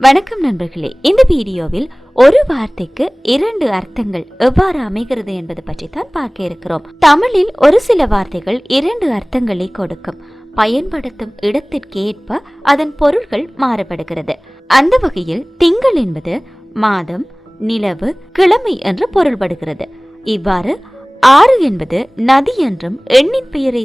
வணக்கம் நண்பர்களே இந்த வீடியோவில் ஒரு வார்த்தைக்கு இரண்டு அர்த்தங்கள் எவ்வாறு அமைகிறது என்பது பற்றி தான் பார்க்க இருக்கிறோம். தமிழில் ஒரு சில வார்த்தைகள் இரண்டு அர்த்தங்களை கொடுக்கும். பயன்படுத்தும் இடத்திற்கேற்ப அதன் பொருள்கள் மாறுபடுகிறது. அந்த வகையில் திங்கள் என்பது மாதம் நிலவு கிழமை என்று பொருள்படுகிறது. இவ்வாறு ஆறு என்பது நதி என்றும் எண்ணின் பெயரை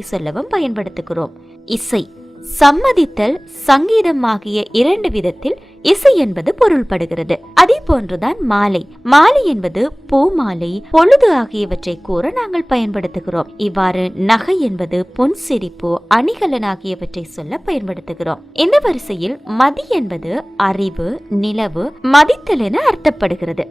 சொல்லவும் பயன்படுத்துகிறோம். இசை சம்மதித்தல் சங்கீதம் ஆகிய இரண்டு விதத்தில் இசை என்பது பொருள்படுகிறது. அதே போன்றுதான் மாலை. மாலை என்பது பூ மாலை பொழுது ஆகியவற்றை கூற நாங்கள் பயன்படுத்துகிறோம். இவ்வாறு நகை என்பது பொன் சிரிப்பு அணிகலன் ஆகியவற்றை சொல்ல பயன்படுத்துகிறோம். இந்த வரிசையில் மதி என்பது அறிவு நிலவு மதித்தல் என அர்த்தப்படுகிறது.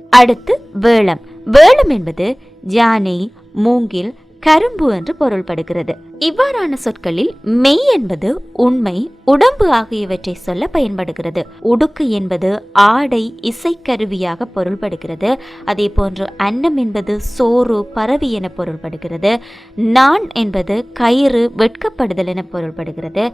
அடுத்து வேளம். வேளம் என்பது யானை மூங்கில் கரும்பு என்று பொருள்படுகிறது. இவ்வாறான சொற்களில் மெய் என்பது உண்மை உடம்பு ஆகியவற்றை சொல்ல பயன்படுகிறது. உடுக்கு என்பது ஆடை இசைக்கருவியாக பொருள்படுகிறது. அதே போன்று அன்னம் என்பது சோறு பறவை என பொருள்படுகிறது. நான் என்பது கயிறு வெட்கப்படுதல் என பொருள்படுகிறது.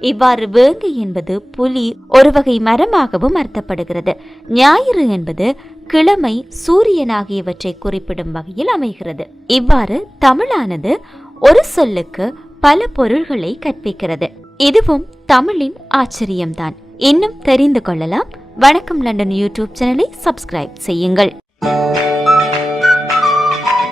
இவ்வாறு வேங்கை என்பது புலி ஒரு வகை மரமாகவும் அர்த்தப்படுகிறது. ஞாயிறு என்பது கிழமை சூரியன் ஆகியவற்றை குறிப்பிடும் வகையில் அமைகிறது. இவ்வாறு தமிழானது ஒரு சொல்லுக்கு பல பொருள்களை கற்பிக்கிறது. இதுவும் தமிழின் ஆச்சரியம்தான். இன்னும் தெரிந்து கொள்ளலாம். வணக்கம் லண்டன் யூடியூப் சேனலை சப்ஸ்கிரைப் செய்யுங்கள்.